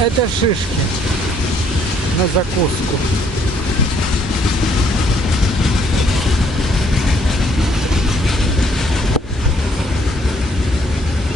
Это шишки на закуску.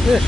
Эх.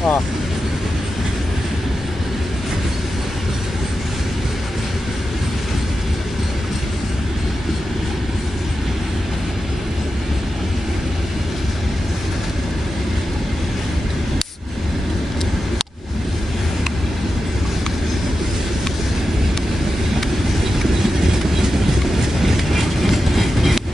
А.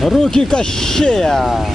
Руки Кощея!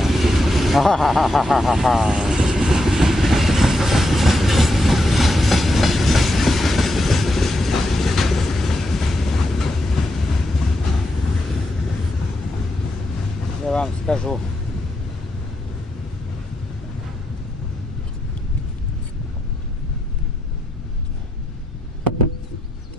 Я вам скажу.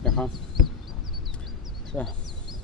Ага. Всё,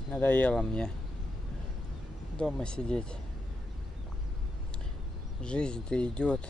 надоело мне дома сидеть. Жизнь-то идет.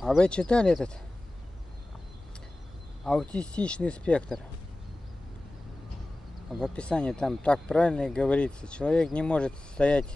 А вы читали этот аутистичный спектр? В описании там так правильно и говорится. Человек не может стоять,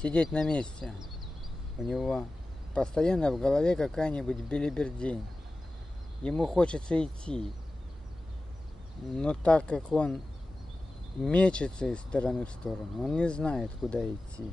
сидеть на месте. У него постоянно в голове какая-нибудь белибердень. Ему хочется идти. Но так как он мечется из стороны в сторону. Он не знает, куда идти.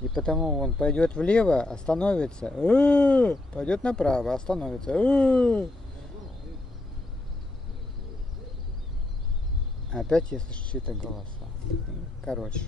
И потому он пойдет влево, остановится, «Э-э-э!» пойдет направо, остановится. «Э-э-э!» Опять я слышу чьи-то голоса. Короче.